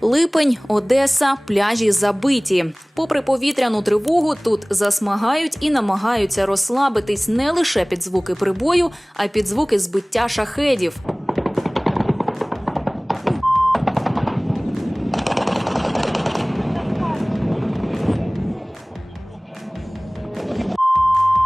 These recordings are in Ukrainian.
Липень, Одеса, пляжі забиті. Попри повітряну тривогу, тут засмагають і намагаються розслабитись не лише під звуки прибою, а під звуки збиття шахедів.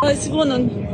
Ось вон он.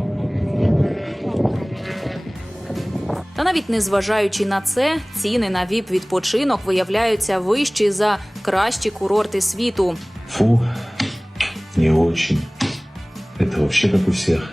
Та навіть незважаючи на це, ціни на віп відпочинок виявляються вищі за кращі курорти світу. Фу, не очень. Это вообще как у всех.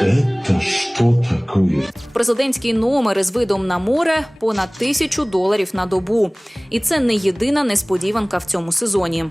Это что такое? Президентський номер із видом на море понад тисячу доларів на добу. І це не єдина несподіванка в цьому сезоні.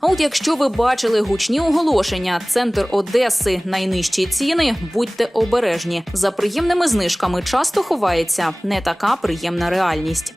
А от якщо ви бачили гучні оголошення, центр Одеси найнижчі ціни, будьте обережні. За приємними знижками часто ховається не така приємна реальність.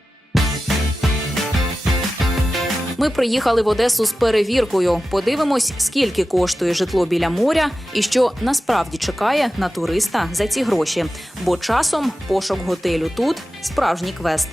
Ми приїхали в Одесу з перевіркою. Подивимось, скільки коштує житло біля моря і що насправді чекає на туриста за ці гроші. Бо часом пошук готелю тут справжній квест.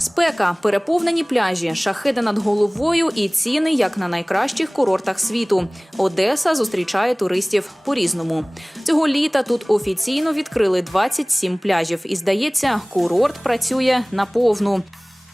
Спека, переповнені пляжі, шахеди над головою і ціни як на найкращих курортах світу. Одеса зустрічає туристів по-різному. Цього літа тут офіційно відкрили 27 пляжів, і здається, курорт працює наповну.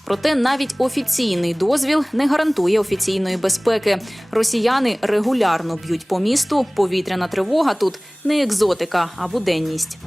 Проте навіть офіційний дозвіл не гарантує офіційної безпеки. Росіяни регулярно б'ють по місту. Повітряна тривога тут не екзотика, а буденність.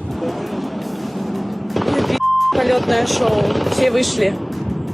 Полетное шоу. Все вышли.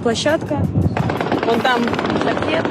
Площадка. Вон там шахет.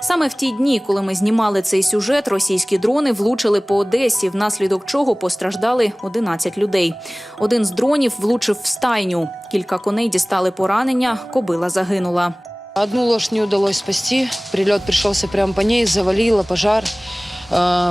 Саме в ті дні, коли ми знімали цей сюжет, російські дрони влучили по Одесі, внаслідок чого постраждали 11 людей. Один з дронів влучив в стайню. Кілька коней дістали поранення. Кобила загинула. Одну лошадь не удалось спасти. Прилет пришелся прямо по ней, завалило, пожар.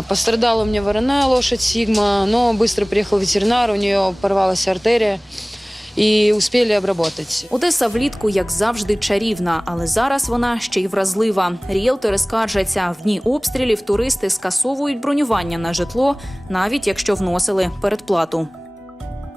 Пострадала у меня вороная лошадь Сигма, но быстро приехал ветеринар, у нее порвалась артерия и успели обработать. Одеса влітку, як завжди, чарівна, але зараз вона ще й вразлива. Ріелтори скаржаться, в дні обстрілів туристи скасовують бронювання на житло, навіть якщо вносили передплату.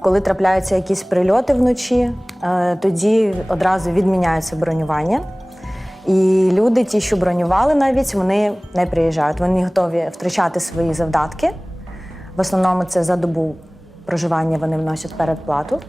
Коли трапляються якісь прильоти вночі, е, тоді одразу відміняється бронювання. І люди, ті, що бронювали навіть, вони не приїжджають. Вони готові втрачати свої завдатки. В основному це за добу проживання вони вносять передплату.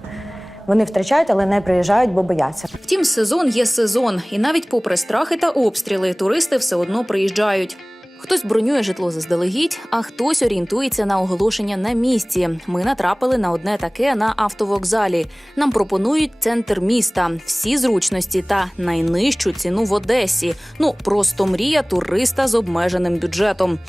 Вони втрачають, але не приїжджають, бо бояться. Втім, сезон є сезон, і навіть попри страхи та обстріли, туристи все одно приїжджають. Хтось бронює житло заздалегідь, а хтось орієнтується на оголошення на місці. Ми натрапили на одне таке на автовокзалі. Нам пропонують центр міста, всі зручності та найнижчу ціну в Одесі. Ну просто мрія туриста з обмеженим бюджетом.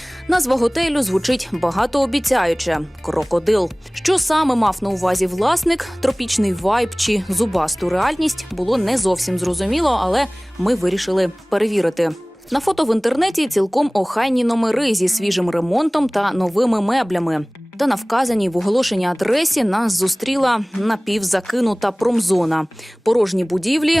Назва готелю звучить багатообіцяюче крокодил. Що саме мав на увазі власник, тропічний вайб чи зубасту реальність було не зовсім зрозуміло, але ми вирішили перевірити. На фото в інтернеті цілком охайні номери зі свіжим ремонтом та новими меблями. Та на вказаній в оголошенні адресі нас зустріла напівзакинута промзона, порожні будівлі,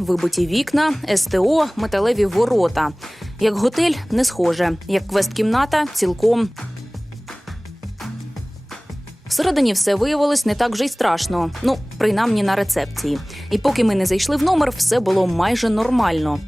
вибиті вікна, СТО, металеві ворота. Як готель не схоже, як квест-кімната цілком. Всередині все виявилось не так вже й страшно. Ну, принаймні на рецепції. І поки ми не зайшли в номер, все було майже нормально.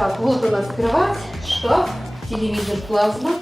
Так, вот у нас кровать, шкаф, телевизор плазма,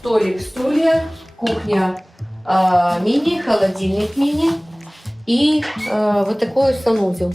столик, стулья, кухня э, мини, холодильник мини и э, вот такой санузел.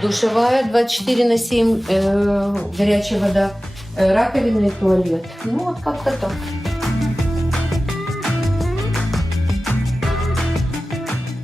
Душевая 24 на 7, э, горячая вода, э, раковина и туалет. Ну вот как-то так.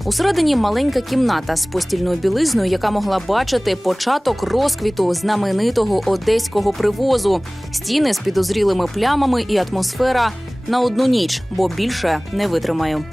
Усередині маленька кімната з постільною білизною, яка могла бачити початок розквіту знаменитого одеського привозу, стіни з підозрілими плямами і атмосфера на одну ніч, бо більше не витримаю.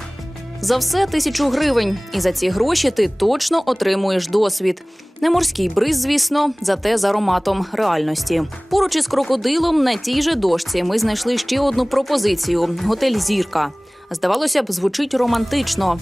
За все тисячу гривень, і за ці гроші ти точно отримуєш досвід. Не морський бриз, звісно, зате з ароматом реальності. Поруч із крокодилом на тій же дошці ми знайшли ще одну пропозицію: готель Зірка. Здавалося б, звучить романтично.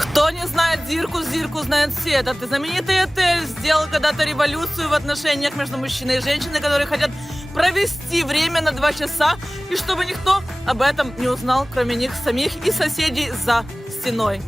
Кто не знает Зирку, Зирку знает все. Этот знаменитый отель сделал когда-то революцию в отношениях между мужчиной и женщиной, которые хотят провести время на два часа, и чтобы никто об этом не узнал, кроме них самих и соседей за стеной.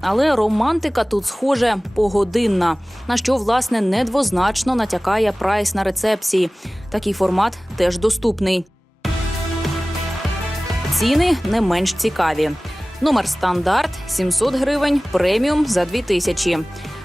Але романтика тут схоже погодинна, на що власне недвозначно натякає прайс на рецепції. Такий формат теж доступний. Ціни не менш цікаві. Номер стандарт 700 гривень, преміум за 2000.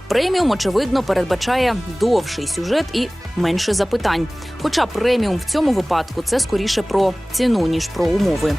Преміум, очевидно, передбачає довший сюжет і менше запитань. Хоча преміум в цьому випадку це скоріше про ціну, ніж про умови.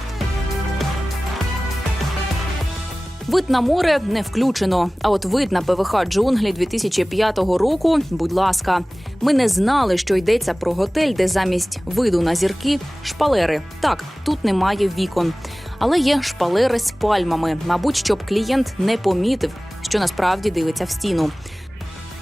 Вид на море не включено. А от вид на ПВХ джунглі 2005 року, будь ласка, ми не знали, що йдеться про готель, де замість виду на зірки шпалери. Так, тут немає вікон, але є шпалери з пальмами. Мабуть, щоб клієнт не помітив, що насправді дивиться в стіну.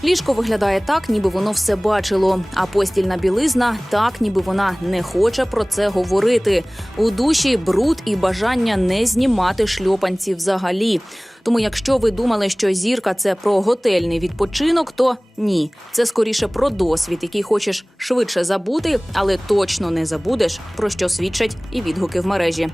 Ліжко виглядає так, ніби воно все бачило. А постільна білизна так, ніби вона не хоче про це говорити. У душі бруд і бажання не знімати шльопанці взагалі. Тому, якщо ви думали, що зірка це про готельний відпочинок, то ні, це скоріше про досвід, який хочеш швидше забути, але точно не забудеш, про що свідчать і відгуки в мережі.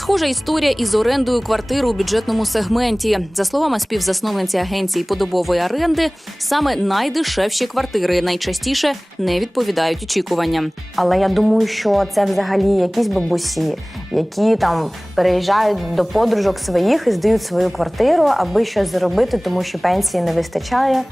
Схожа історія із орендою квартири у бюджетному сегменті. За словами співзасновниці агенції подобової оренди, саме найдешевші квартири найчастіше не відповідають очікуванням. Але я думаю, що це взагалі якісь бабусі, які там переїжджають до подружок своїх і здають свою квартиру, аби щось заробити, тому що пенсії не вистачає.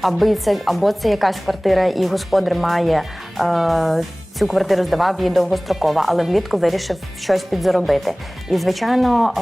Аби це або це якась квартира, і господар має е, цю квартиру здавав її довгостроково, але влітку вирішив щось підзаробити. І звичайно.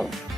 Е,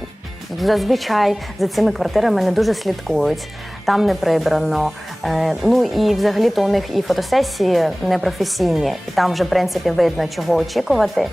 Зазвичай за цими квартирами не дуже слідкують, там не прибрано. Е, ну і взагалі то у них і фотосесії непрофесійні, і там вже в принципі видно, чого очікувати.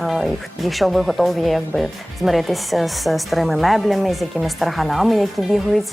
Е, якщо ви готові якби змиритися з старими меблями, з якимись тарганами, які бігають,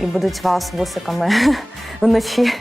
і будуть вас вусиками вночі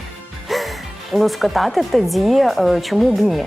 лускотати, тоді е, чому б ні?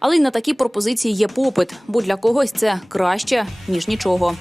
Але й на такі пропозиції є попит, бо для когось це краще ніж нічого.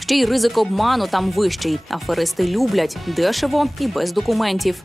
Ще й ризик обману там вищий. Аферисти люблять дешево і без документів.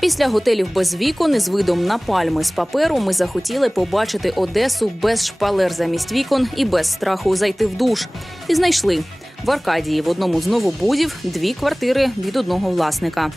Після готелів без вікон із видом на пальми з паперу ми захотіли побачити Одесу без шпалер замість вікон і без страху зайти в душ. І знайшли в Аркадії в одному з новобудів дві квартири від одного власника.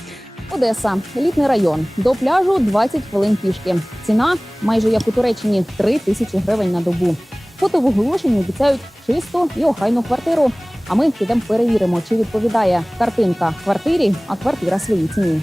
Одеса, елітний район. До пляжу 20 хвилин пішки. Ціна майже як у Туреччині 3 тисячі гривень на добу. Фото в оголошенні обіцяють чисту і охайну квартиру. А ми підемо перевіримо, чи відповідає картинка квартирі, а квартира своїй ціні.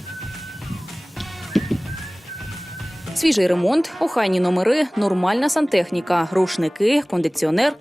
Свіжий ремонт, охайні номери, нормальна сантехніка, рушники, кондиціонер.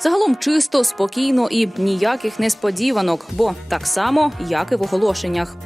Загалом чисто, спокійно і ніяких несподіванок, бо так само, як і в оголошеннях.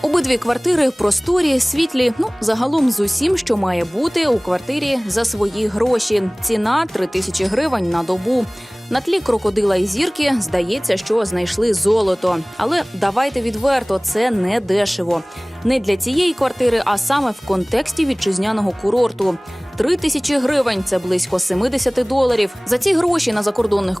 Обидві квартири просторі, світлі, ну загалом з усім, що має бути у квартирі за свої гроші. Ціна 3 тисячі гривень на добу. На тлі крокодила і зірки здається, що знайшли золото. Але давайте відверто, це не дешево. Не для цієї квартири, а саме в контексті вітчизняного курорту. Три тисячі гривень це близько 70 доларів. За ці гроші на закордонних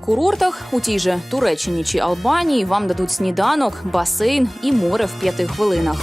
курортах у тій же Туреччині чи Албанії вам дадуть сніданок, басейн і море в п'яти хвилинах.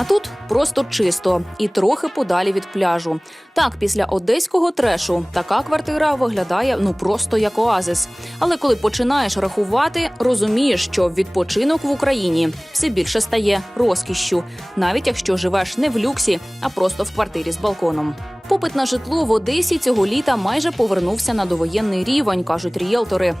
А тут просто чисто і трохи подалі від пляжу. Так, після одеського трешу така квартира виглядає ну просто як оазис. Але коли починаєш рахувати, розумієш, що відпочинок в Україні все більше стає розкішшю, навіть якщо живеш не в люксі, а просто в квартирі з балконом. Попит на житло в Одесі цього літа майже повернувся на довоєнний рівень, кажуть ріелтори,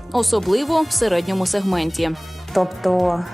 особливо в середньому сегменті. Тобто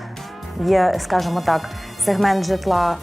є, скажімо так, сегмент житла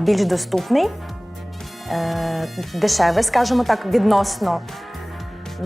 більш доступний, е, дешевий, скажімо так, відносно.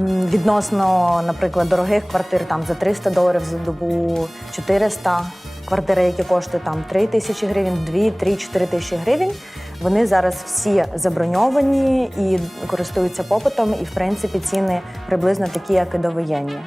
Відносно, наприклад, дорогих квартир там за 300 доларів за добу, 400, квартири, які коштують там 3 тисячі гривень, 2, 3, 4 тисячі гривень. Вони зараз всі заброньовані і користуються попитом, і в принципі ціни приблизно такі, як і довоєнні.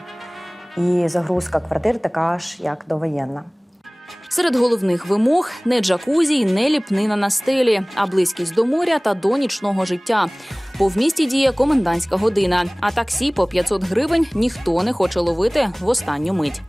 І загрузка квартир така ж, як довоєнна. Серед головних вимог не джакузі, й не ліпнина на стелі, а близькість до моря та до нічного життя. Бо в місті діє комендантська година, а таксі по 500 гривень ніхто не хоче ловити в останню мить.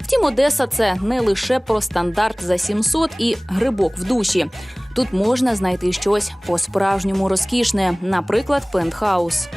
Втім, Одеса це не лише про стандарт за 700 і грибок в душі. Тут можна знайти щось по-справжньому розкішне, наприклад, пентхаус.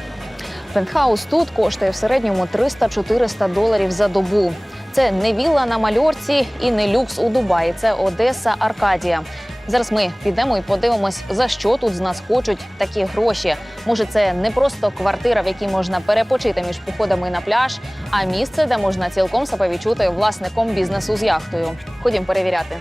Пентхаус тут коштує в середньому 300-400 доларів за добу. Це не вілла на мальорці і не люкс у Дубаї. Це Одеса Аркадія. Зараз ми підемо і подивимось, за що тут з нас хочуть такі гроші. Може, це не просто квартира, в якій можна перепочити між походами на пляж, а місце, де можна цілком себе відчути власником бізнесу з яхтою. Ходім перевіряти.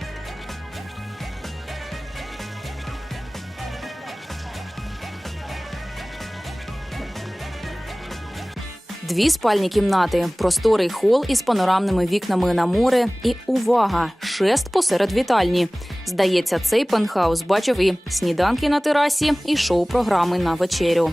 Дві спальні кімнати, просторий хол із панорамними вікнами на море. І увага! Шест посеред вітальні. Здається, цей пентхаус бачив і сніданки на терасі, і шоу-програми на вечерю.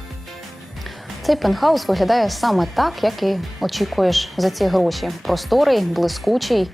Цей пентхаус виглядає саме так, як і очікуєш за ці гроші. Просторий, блискучий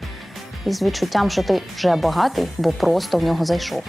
і з відчуттям, що ти вже багатий, бо просто в нього зайшов.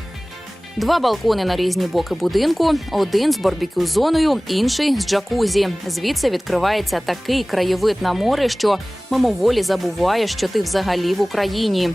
Два балкони на різні боки будинку, один з барбекю-зоною, інший з джакузі. Звідси відкривається такий краєвид на море, що мимоволі забуваєш, що ти взагалі в Україні.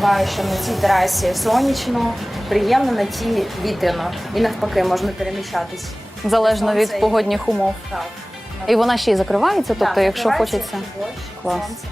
Буває, що на цій терасі сонячно, приємно, на цій вітряно. І навпаки, можна переміщатись. Залежно Сонце від погодних умов. Так. І вона ще й закривається, тобто, Так, якщо закривається, хочеться. Клас. сонце.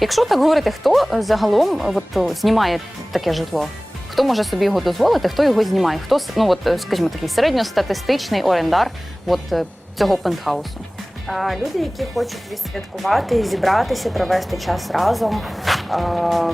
Якщо так говорити, хто е, загалом е, от, знімає таке житло? Хто може собі його дозволити, хто його знімає? Хто ну от, е, скажімо, такий середньостатистичний орендар от, цього пентхаусу? Люди, які хочуть відсвяткувати, зібратися, провести час разом,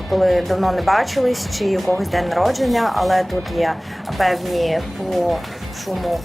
коли давно не бачились, чи у когось день народження, але тут є певні по шуму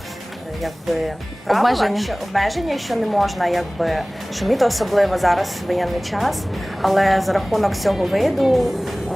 якби правила, Обмеження. що обмеження, що не можна якби шуміти, особливо зараз воєнний час. Але за рахунок цього виду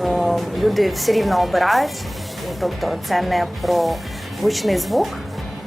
е, люди все рівно обирають. Ну, Тобто це не про гучний звук,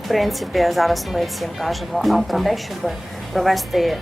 в принципі, зараз ми всім кажемо, Ну, а про те, щоб провести е,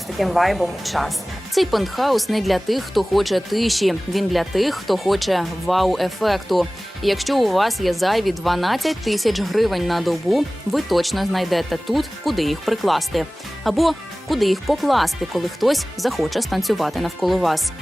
з таким вайбом час. Цей пентхаус не для тих, хто хоче тиші. Він для тих, хто хоче вау-ефекту. І якщо у вас є зайві 12 тисяч гривень на добу, ви точно знайдете тут, куди їх прикласти, або куди їх покласти, коли хтось захоче станцювати навколо вас.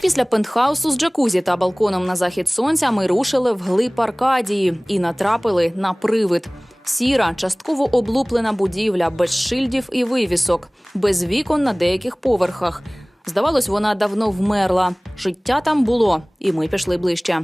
Після пентхаусу з джакузі та балконом на захід сонця ми рушили в глиб Аркадії і натрапили на привид. Сіра, частково облуплена будівля без шильдів і вивісок, без вікон на деяких поверхах. Здавалось, вона давно вмерла. Життя там було, і ми пішли ближче.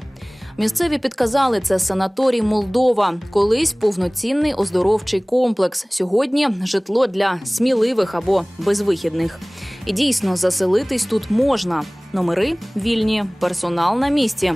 Місцеві підказали, це санаторій Молдова, колись повноцінний оздоровчий комплекс. Сьогодні житло для сміливих або безвихідних. І дійсно заселитись тут можна. Номери вільні, персонал на місці.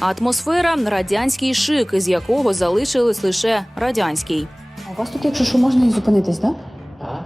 А атмосфера радянський шик, із якого залишились лише радянський. У вас тут, якщо що, можна і зупинитись, так? Да,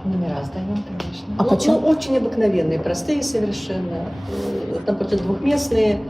номера сдаем, конечно. А ну, почем? ну, очень обыкновенные, простые совершенно. Э, Напротив двухместные.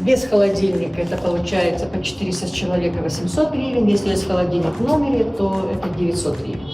Без холодильника это получается по 400 с человека 800 гривен. Если есть холодильник в номере, то это 900 гривен.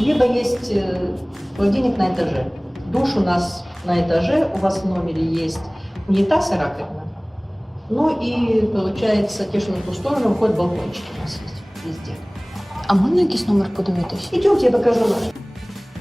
Либо есть э, холодильник на этаже. Душ у нас на этаже, у вас в номере есть унитаз и раковина. Ну и получается, те, что на ту сторону, выходят балкончики у нас есть везде. А можна якийсь номер подивитись? Идемте, я покажу наш.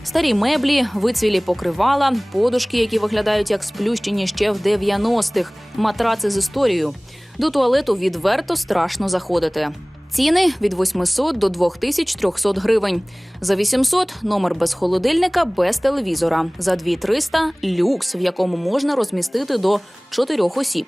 Старі меблі, вицвілі покривала, подушки, які виглядають як сплющені ще в 90-х, матраци з історією. До туалету відверто страшно заходити. Ціни від 800 до 2300 гривень. За 800 – номер без холодильника, без телевізора. За 2300 – люкс, в якому можна розмістити до чотирьох осіб.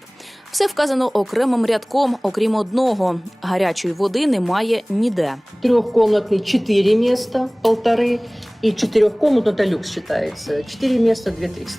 Все вказано окремим рядком, окрім одного. Гарячої води немає ніде. Трехкомнатный 4 места, полторы. И четырехкомнатный, это люкс считается, 4 места, 2300.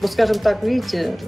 Вот скажем так, видите,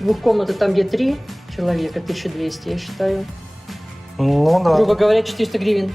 двухкомнатный там где 3 человека, 1200, я считаю. Ну да. Грубо говоря, 400 гривен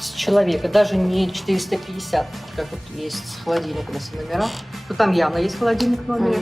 с человека, даже не 450, как вот есть с холодильником, если номера. Ну, там явно есть холодильник в номере.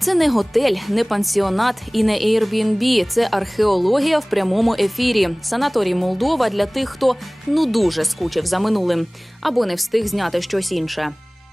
Це не готель, не пансіонат і не Airbnb. Це археологія в прямому ефірі. Санаторій Молдова для тих, хто ну дуже скучив за минулим або не встиг зняти щось інше.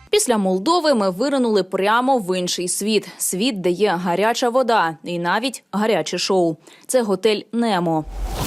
Після Молдови ми виринули прямо в інший світ світ, де є гаряча вода і навіть гаряче шоу. Це готель Немо.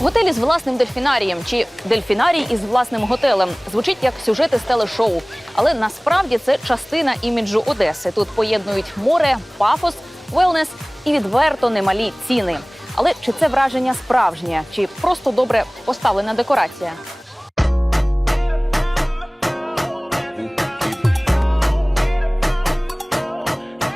Готелі з власним дельфінарієм чи дельфінарій із власним готелем звучить як сюжети з телешоу. Але насправді це частина іміджу Одеси. Тут поєднують море, пафос, велнес і відверто немалі ціни. Але чи це враження справжнє, чи просто добре поставлена декорація?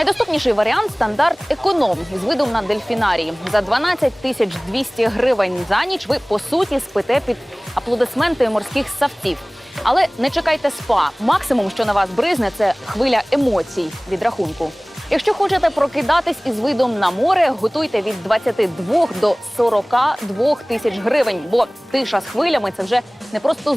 Найдоступніший варіант стандарт економ з видом на дельфінарії. За 12 тисяч 200 гривень за ніч ви по суті спите під аплодисменти морських савців. Але не чекайте спа. Максимум, що на вас бризне, це хвиля емоцій від рахунку. Якщо хочете прокидатись із видом на море, готуйте від 22 до 42 тисяч гривень, бо тиша з хвилями це вже не просто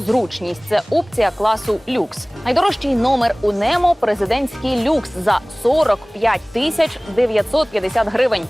зручність, це опція класу люкс. Найдорожчий номер у Немо президентський люкс за 45 тисяч 950 гривень.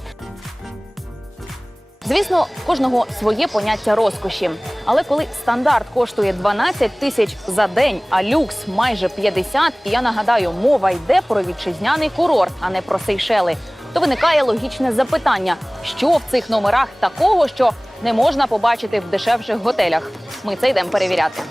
Звісно, в кожного своє поняття розкоші. Але коли стандарт коштує 12 тисяч за день, а люкс майже 50, і я нагадаю, мова йде про вітчизняний курорт, а не про Сейшели, то виникає логічне запитання: що в цих номерах такого, що не можна побачити в дешевших готелях? Ми це йдемо перевіряти.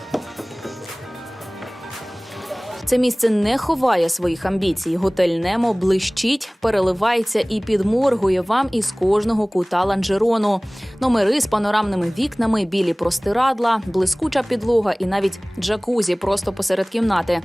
Це місце не ховає своїх амбіцій. Готель Немо блищить, переливається і підморгує вам із кожного кута ланжерону. Номери з панорамними вікнами, білі простирадла, блискуча підлога і навіть джакузі просто посеред кімнати.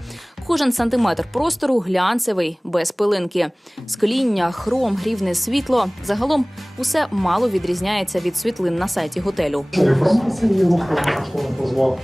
Кожен сантиметр простору глянцевий, без пилинки. Скління, хром, рівне світло. Загалом усе мало відрізняється від світлин на сайті готелю. Інформація є рухом, що позвав,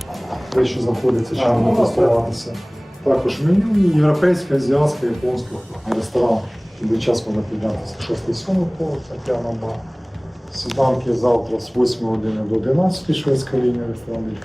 те, що знаходиться, чим можна користуватися. Також меню європейське, азіатське, японське ресторан. Де час можна піднятися 6-7 поверх, океана бар. Сіданки завтра з 8 години до 11 шведська лінія ресторан.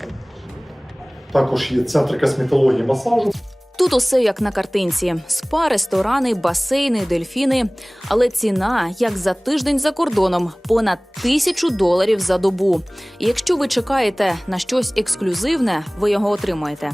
Також є центр косметології масажу. Тут усе як на картинці: спа, ресторани, басейни, дельфіни. Але ціна, як за тиждень за кордоном, понад тисячу доларів за добу. І якщо ви чекаєте на щось ексклюзивне, ви його отримаєте.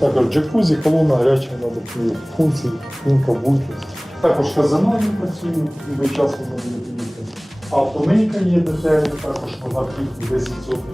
Також джакузі, колона гарячої надухної функції, фінка, бутик. Також казино не працює, і час можна буде поїхати. Автомийка є деталі, також на кілька 10%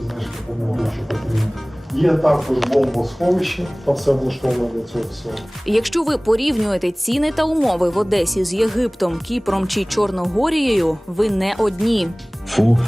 знижки по що потрібно. Є також бомбосховище, там все влаштовано для цього всього. Якщо ви порівнюєте ціни та умови в Одесі з Єгиптом, Кіпром чи Чорногорією, ви не одні. Фу,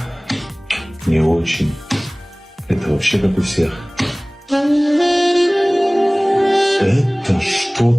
не очень. Это вообще как у всех. Это что?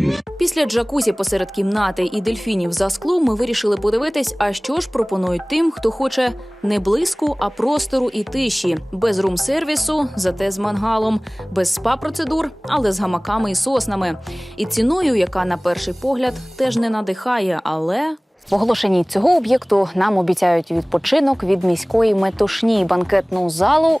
Після джакузі посеред кімнати і дельфінів за склом ми вирішили подивитись, а що ж пропонують тим, хто хоче не блиску, а простору і тиші, без рум-сервісу, зате з мангалом, без спа-процедур, але з гамаками і соснами. І ціною, яка на перший погляд теж не надихає, але В оголошенні цього об'єкту нам обіцяють відпочинок від міської метушні, банкетну залу,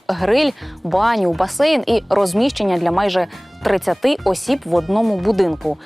гриль, баню, басейн і розміщення для майже 30 осіб в одному будинку.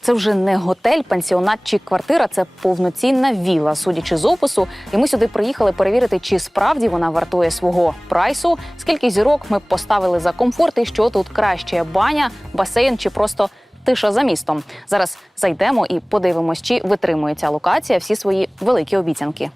Це вже не готель, пансіонат чи квартира, це повноцінна віла, судячи з опису. І ми сюди приїхали перевірити, чи справді вона вартує свого прайсу, скільки зірок ми поставили за комфорт і що тут краще баня, басейн чи просто тиша за містом. Зараз зайдемо і подивимось, чи витримує ця локація всі свої великі обіцянки.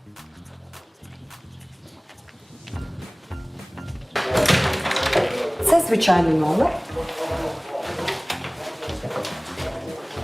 Це звичайний номер.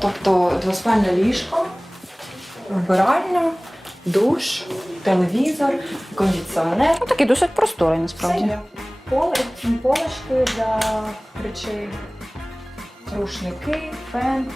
Тобто двоспальне ліжко, вбиральня, душ, телевізор, кондиціонер. Ну такий досить просторий насправді. є. Поле, полишки для речей, рушники, фен,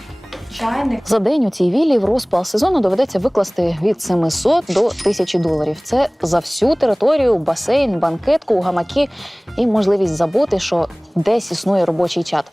чайник. За день у цій віллі в розпал сезону доведеться викласти від 700 до 1000 доларів. Це за всю територію, басейн, банкетку, гамаки і можливість забути, що десь існує робочий чат.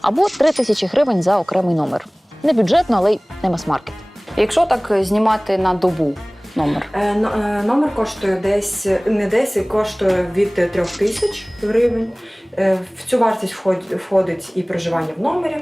Або 3 тисячі гривень за окремий номер. Не бюджетно, але й не мас-маркет. Якщо так знімати на добу, номер? Е, е, Номер коштує десь не десь, коштує від трьох тисяч гривень. Е, В цю вартість вход- входить і проживання в номері,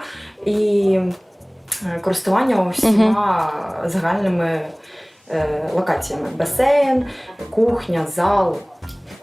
і е, користування усіма загальними е, локаціями: басейн, кухня, зал,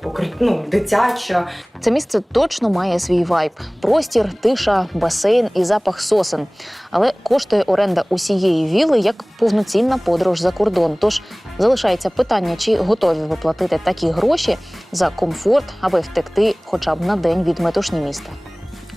укрит- ну, дитяча. Це місце точно має свій вайб: простір, тиша, басейн і запах сосен. Але коштує оренда усієї віли як повноцінна подорож за кордон. Тож залишається питання, чи готові ви платити такі гроші за комфорт, аби втекти хоча б на день від метушні міста.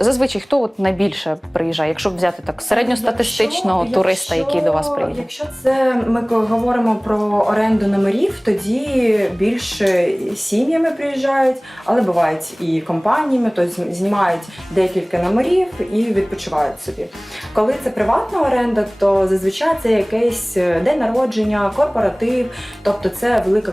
Зазвичай хто от найбільше приїжджає, якщо взяти так середньостатистичного Якщо- туриста, який до вас приїде? Якщо це ми говоримо про оренду номерів, тоді більше сім'ями приїжджають, але бувають і компаніями, тобто знімають декілька номерів і відпочивають собі. Коли це приватна оренда, то зазвичай це якийсь е, день народження, корпоратив, тобто це велика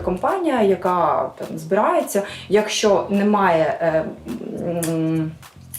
компанія, яка там збирається. Якщо немає. Е,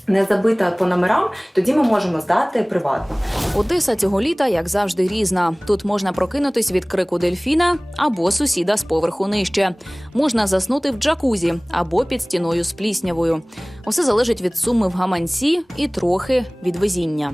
не забита по номерам, тоді ми можемо здати приватно. Одеса цього літа, як завжди, різна. Тут можна прокинутись від крику дельфіна або сусіда з поверху нижче. Можна заснути в джакузі або під стіною з пліснявою. Усе залежить від суми в гаманці і трохи від везіння.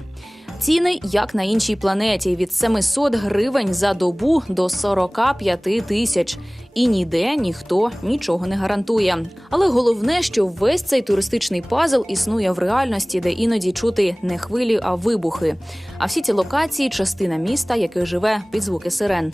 Ціни як на іншій планеті від 700 гривень за добу до 45 тисяч. І ніде ніхто нічого не гарантує. Але головне, що весь цей туристичний пазл існує в реальності, де іноді чути не хвилі, а вибухи. А всі ці локації частина міста, яке живе під звуки сирен.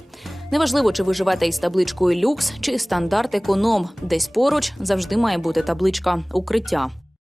Неважливо, чи ви живете із табличкою люкс чи стандарт економ. Десь поруч завжди має бути табличка укриття.